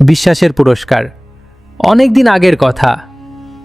বিশ্বাসের পুরস্কার। অনেক দিন আগের কথা।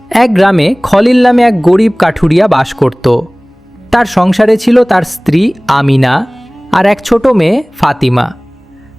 এক গ্রামে খলিল নামে এক গরিব কাঠুরিয়া বাস করত। তার সংসারে ছিল তার স্ত্রী আমিনা আর এক ছোট মেয়ে ফাতিমা।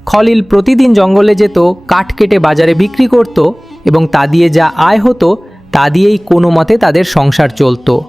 খলিল প্রতিদিন জঙ্গলে যেত, কাঠ কেটে বাজারে বিক্রি করত এবং তা দিয়ে যা আয় হতো, তা দিয়েই কোনো মতে তাদের সংসার চলতো।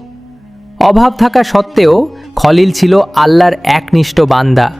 অভাব থাকা সত্ত্বেও খলিল ছিল আল্লাহর একনিষ্ঠ বান্দা।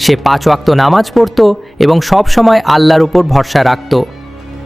সে পাঁচ ওয়াক্ত নামাজ পড়ত এবং সব সময় আল্লাহর উপর ভরসা রাখত।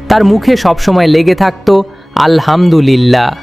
তার মুখে সবসময় লেগে থাকত, আলহামদুলিল্লাহ।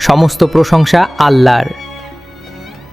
সমস্ত প্রশংসা আল্লাহর।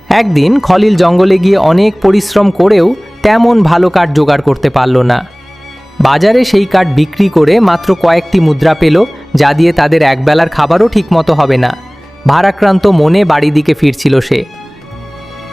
একদিন খলিল জঙ্গলে গিয়ে অনেক পরিশ্রম করেও তেমন ভালো কাঠ জোগাড় করতে পারল না। বাজারে সেই কাঠ বিক্রি করে মাত্র কয়েকটি মুদ্রা পেল, যা দিয়ে তাদের একবেলার খাবারও ঠিকমতো হবে না। ভারাক্রান্ত মনে বাড়ি দিকে ফিরছিল সে।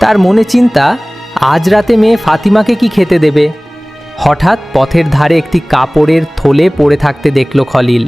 তার মনে চিন্তা আজ রাতে মেয়ে ফাতিমাকে কি খেতে দেবে? হঠাৎ পথের ধারে একটি কাপড়ের থলে পড়ে থাকতে দেখল খলিল।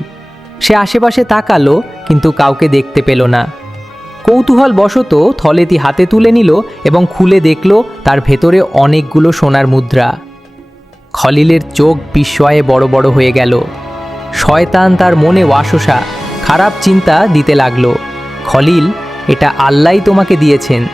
সে আশেপাশে তাকালো, কিন্তু কাউকে দেখতে পেল না। কৌতূহল বশত থলেটি হাতে তুলে নিল এবং খুলে দেখল তার ভেতরে অনেকগুলো সোনার মুদ্রা। খলিলের চোখ বিস্ময়ে বড় বড় হয়ে গেল। শয়তান তার মনে ওয়াসসা খারাপ চিন্তা দিতে লাগল। খলিল, এটা আল্লাহ তোমাকে দিয়েছেন।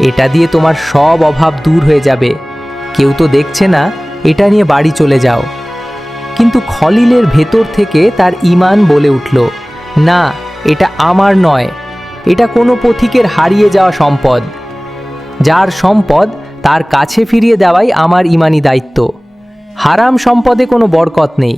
এটা দিয়ে তোমার সব অভাব দূর হয়ে যাবে। কেউ তো দেখছে না, এটা নিয়ে বাড়ি চলে যাও। কিন্তু খলিলের ভেতর থেকে তার ইমান বলে উঠল, না, এটা আমার নয়। এটা কোনো পথিকের হারিয়ে যাওয়া সম্পদ। যার সম্পদ তার কাছে ফিরিয়ে দেওয়াই আমার ইমানি দায়িত্ব। হারাম সম্পদে কোনো বরকত নেই।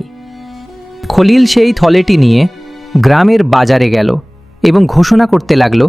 খলিল সেই থলেটি নিয়ে গ্রামের বাজারে গেল এবং ঘোষণা করতে লাগল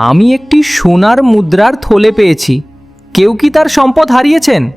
আমি একটি সোনার মুদ্রার থলে পেয়েছি। কেউ কি তার সম্পদ হারিয়েছেন?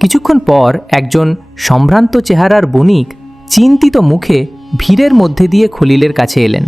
কিছুক্ষণ পর একজন সম্ভ্রান্ত চেহারার বণিক চিন্তিত মুখে ভিড়ের মধ্যে দিয়ে খলিলের কাছে এলেন।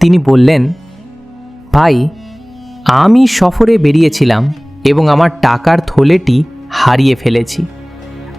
তিনি বললেন, ভাই, আমি সফরে বেরিয়েছিলাম এবং আমার টাকার থলেটি হারিয়ে ফেলেছি।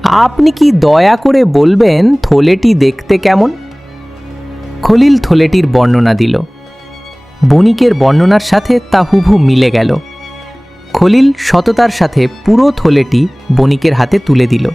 আপনি কি দয়া করে বলবেন থলেটি দেখতে কেমন? খলিল থলেটির বর্ণনা দিল। বণিকের বর্ণনার সাথে তা হুবহু মিলে গেল। খলিল সততার সাথে পুরো থলেটি বণিকের হাতে তুলে দিল।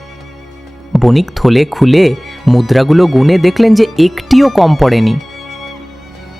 বণিক থলে খুলে মুদ্রাগুলো গুনে দেখলেন যে একটিও কম পড়েনি।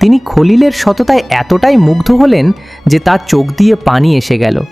তিনি খলিলের সততায় এতটাই মুগ্ধ হলেন যে তার চোখ দিয়ে পানি এসে গেল।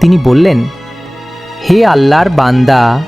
তিনি বললেন, হে আল্লাহর বান্দা,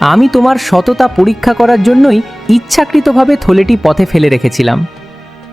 আমি তোমার সততা পরীক্ষা করার জন্যই ইচ্ছাকৃতভাবে থলেটি পথে ফেলে রেখেছিলাম।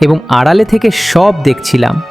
এবং আড়ালে থেকে সব দেখছিলাম।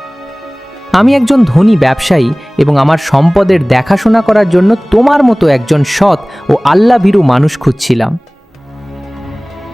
আমি একজন ধনী ব্যবসায়ী এবং আমার সম্পদের দেখাশোনা করার জন্য তোমার মতো একজন সৎ ও আল্লাভীরু মানুষ খুঁজছিলাম।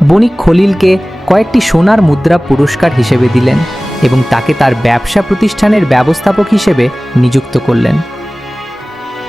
বণিক খলিলকে কয়েকটি সোনার মুদ্রা পুরস্কার হিসেবে দিলেন এবং তাকে তার ব্যবসা প্রতিষ্ঠানের ব্যবস্থাপক হিসেবে নিযুক্ত করলেন।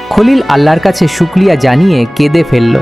খলিল আল্লাহর কাছে শুক্রিয়া জানিয়ে কেঁদে ফেলল।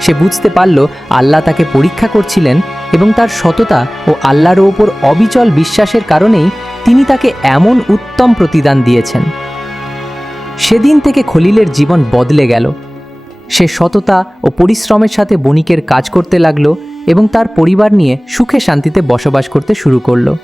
সে বুঝতে পারল আল্লাহ তাকে পরীক্ষা করছিলেন এবং তার সততা ও আল্লাহর ওপর অবিচল বিশ্বাসের কারণেই তিনি তাকে এমন উত্তম প্রতিদান দিয়েছেন। সেদিন থেকে খলিলের জীবন বদলে গেল। সে সততা ও পরিশ্রমের সাথে বণিকের কাজ করতে লাগল এবং তার পরিবার নিয়ে সুখে শান্তিতে বসবাস করতে শুরু করল।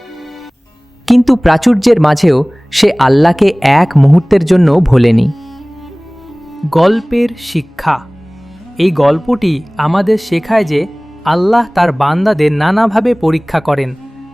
কিন্তু প্রাচুর্যের মাঝেও সে আল্লাহকে এক মুহূর্তের জন্য ভোলেনি। গল্পের শিক্ষা। এই গল্পটি আমাদের শেখায় যে আল্লাহ তার বান্দাদের নানাভাবে পরীক্ষা করেন,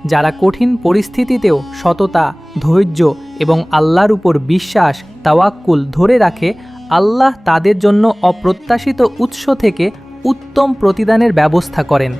যারা কঠিন পরিস্থিতিতেও সততা, ধৈর্য এবং আল্লাহর উপর বিশ্বাস, তাওয়াক্কুল ধরে রাখে, আল্লাহ তাদের জন্য অপ্রত্যাশিত উৎস থেকে উত্তম প্রতিদানের ব্যবস্থা করেন।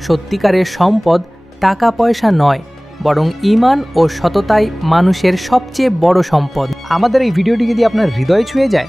সত্যিকারের সম্পদ টাকা পয়সা নয়, বরং ইমান ও সততাই মানুষের সবচেয়ে বড় সম্পদ। আমাদের এই ভিডিওটি যদি আপনার হৃদয় ছুঁয়ে যায়,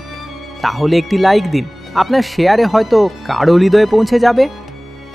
তাহলে একটি লাইক দিন। আপনার শেয়ারে হয়তো কারও হৃদয়ে পৌঁছে যাবে।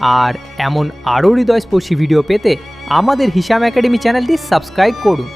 আর এমন আরও হৃদয়স্পর্শী ভিডিও পেতে আমাদের হিসাম একাডেমি চ্যানেলটি সাবস্ক্রাইব করুন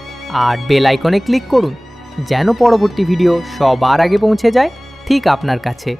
আর বেল আইকনে ক্লিক করুন, যেন পরবর্তী ভিডিও সবার আগে পৌঁছে যায় ঠিক আপনার কাছে।